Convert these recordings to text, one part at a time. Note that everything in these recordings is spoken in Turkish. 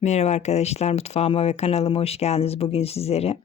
Merhaba arkadaşlar mutfağıma ve kanalıma hoş geldiniz. Bugün sizlere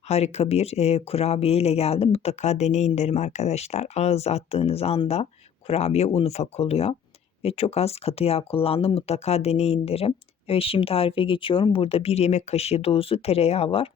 harika bir e, kurabiye ile geldim. Mutlaka deneyin derim arkadaşlar. Ağız attığınız anda kurabiye un ufak oluyor. Ve çok az katı yağ kullandım. Mutlaka deneyin derim. Evet şimdi tarife geçiyorum. Burada bir yemek kaşığı dolusu tereyağı var.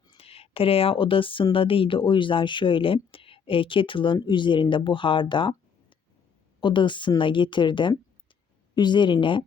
Tereyağı odasında değildi. O yüzden şöyle e, kettle'ın üzerinde buharda oda ısısına getirdim. Üzerine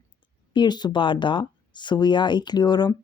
bir su bardağı sıvı yağ ekliyorum.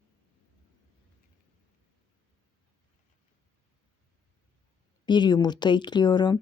Bir yumurta ekliyorum.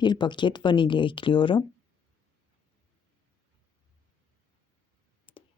Bir paket vanilya ekliyorum.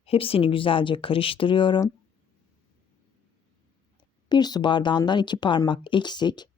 Hepsini güzelce karıştırıyorum. Bir su bardağından iki parmak eksik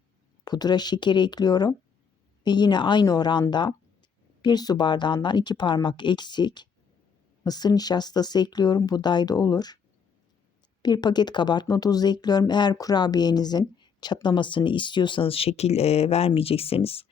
pudra şekeri ekliyorum. Ve yine aynı oranda bir su bardağından iki parmak eksik mısır nişastası ekliyorum. Buğday da olur. Bir paket kabartma tozu ekliyorum. Eğer kurabiyenizin çatlamasını istiyorsanız şekil e, vermeyecekseniz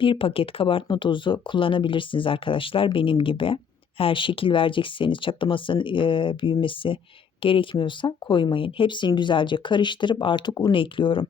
bir paket kabartma tozu kullanabilirsiniz arkadaşlar benim gibi. Eğer şekil verecekseniz çatlamasının e, büyümesi gerekmiyorsa koymayın. Hepsini güzelce karıştırıp artık un ekliyorum.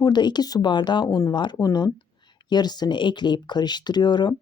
Burada 2 su bardağı un var. Unun yarısını ekleyip karıştırıyorum.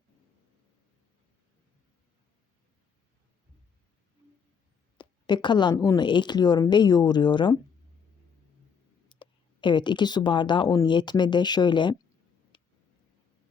Ve kalan unu ekliyorum ve yoğuruyorum. Evet 2 su bardağı un yetmedi. Şöyle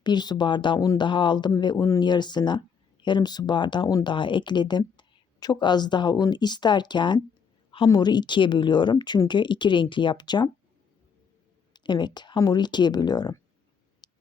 1 su bardağı un daha aldım ve unun yarısına yarım su bardağı un daha ekledim. Çok az daha un isterken hamuru ikiye bölüyorum. Çünkü iki renkli yapacağım. Evet hamuru ikiye bölüyorum.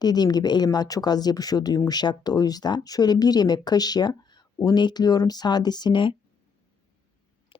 Dediğim gibi elime çok az yapışıyordu yumuşaktı o yüzden. Şöyle bir yemek kaşığı un ekliyorum sadesine.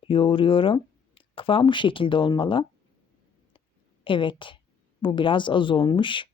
Yoğuruyorum. Kıvam bu şekilde olmalı. Evet bu biraz az olmuş.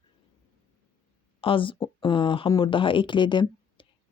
Az e, hamur daha ekledim.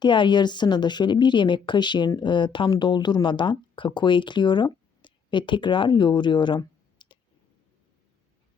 Diğer yarısını da şöyle bir yemek kaşığın e, tam doldurmadan kakao ekliyorum ve tekrar yoğuruyorum.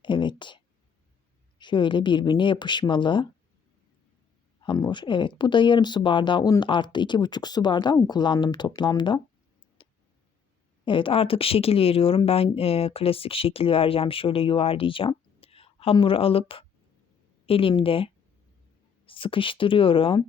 Evet. Şöyle birbirine yapışmalı hamur. Evet bu da yarım su bardağı un arttı. iki buçuk su bardağı un kullandım toplamda. Evet artık şekil veriyorum. Ben e, klasik şekil vereceğim. Şöyle yuvarlayacağım. Hamuru alıp elimde sıkıştırıyorum.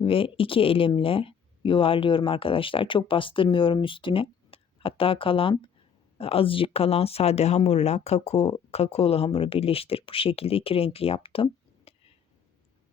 Ve iki elimle yuvarlıyorum arkadaşlar. Çok bastırmıyorum üstüne. Hatta kalan azıcık kalan sade hamurla kakao, kakaolu hamuru birleştirip bu şekilde iki renkli yaptım.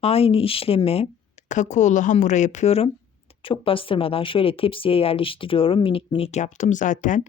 Aynı işlemi kakaolu hamura yapıyorum. Çok bastırmadan şöyle tepsiye yerleştiriyorum. Minik minik yaptım zaten.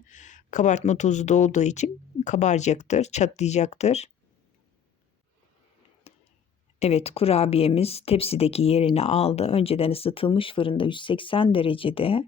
Kabartma tozu da olduğu için kabaracaktır, çatlayacaktır. Evet kurabiyemiz tepsideki yerini aldı. Önceden ısıtılmış fırında 180 derecede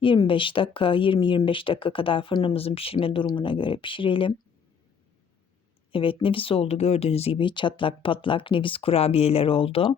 25 dakika 20-25 dakika kadar fırınımızın pişirme durumuna göre pişirelim. Evet nefis oldu gördüğünüz gibi çatlak patlak nefis kurabiyeler oldu.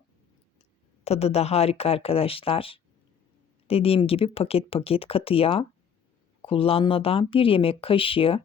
Tadı da harika arkadaşlar. Dediğim gibi paket paket katı yağ kullanmadan bir yemek kaşığı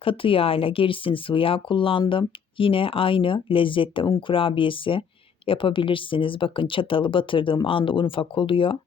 katı yağ ile gerisini sıvı yağ kullandım. Yine aynı lezzette un kurabiyesi yapabilirsiniz. Bakın çatalı batırdığım anda un ufak oluyor.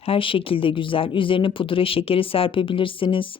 Her şekilde güzel. Üzerine pudra şekeri serpebilirsiniz.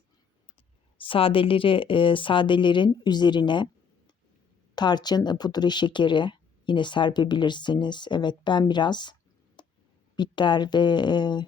Sadeleri e, sadelerin üzerine tarçın pudra şekeri yine serpebilirsiniz. Evet ben biraz bitter ve e,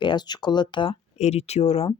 beyaz çikolata eritiyorum.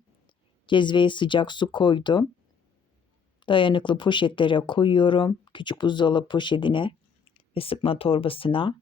Cezveye sıcak su koydum. Dayanıklı poşetlere koyuyorum. Küçük buzdolabı poşetine ve sıkma torbasına.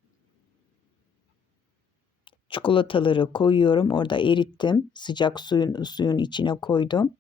Çikolataları koyuyorum. Orada erittim. Sıcak suyun suyun içine koydum.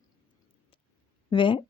Ve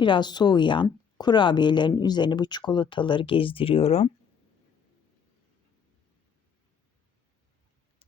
biraz soğuyan kurabiyelerin üzerine bu çikolataları gezdiriyorum.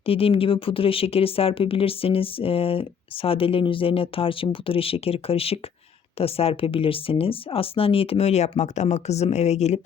Dediğim gibi pudra şekeri serpebilirsiniz. E, sadelerin üzerine tarçın pudra şekeri karışık da serpebilirsiniz. Aslında niyetim öyle yapmaktı ama kızım eve gelip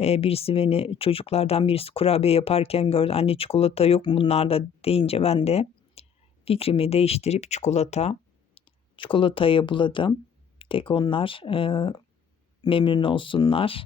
e, birisi beni çocuklardan birisi kurabiye yaparken gördü. Anne çikolata yok mu bunlarda deyince ben de fikrimi değiştirip çikolata çikolataya buladım. Tek onlar e, memnun olsunlar.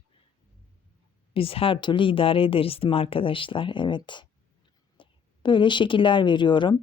Biz her türlü idare ederiz değil mi arkadaşlar? Evet. Böyle şekiller veriyorum.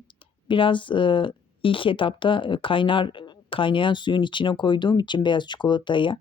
Biraz e, ilk etapta kaynar kaynayan suyun içine koyduğum için beyaz çikolatayı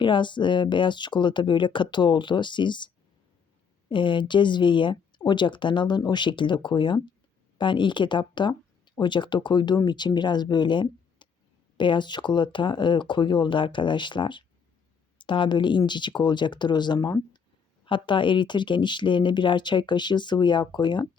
biraz e, beyaz çikolata böyle katı oldu. Siz e, cezveyi ocaktan alın o şekilde koyun. Ben ilk etapta ocakta koyduğum için biraz böyle beyaz çikolata e, koyu oldu arkadaşlar. Daha böyle incecik olacaktır o zaman. Hatta eritirken içlerine birer çay kaşığı sıvı yağ koyun.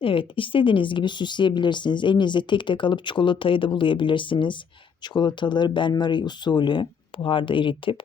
Evet istediğiniz gibi süsleyebilirsiniz. Elinizde tek tek alıp çikolatayı da bulayabilirsiniz. Çikolataları benmari usulü buharda eritip.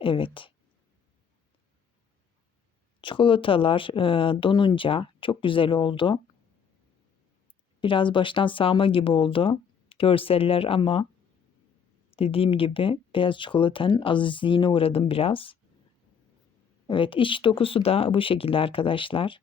Evet. Çikolatalar e, donunca çok güzel oldu. Biraz baştan sağma gibi oldu. Görseller ama dediğim gibi beyaz çikolatanın azizliğine uğradım biraz. Evet iç dokusu da bu şekilde arkadaşlar.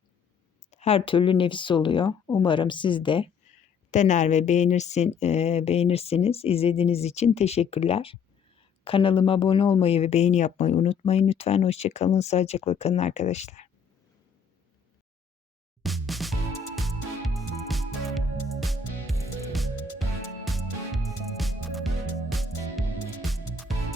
Her türlü nefis oluyor. Umarım siz de dener ve beğenirsin, e, beğenirsiniz. İzlediğiniz için teşekkürler. Kanalıma abone olmayı ve beğeni yapmayı unutmayın lütfen. Hoşçakalın, sağlıcakla kalın arkadaşlar.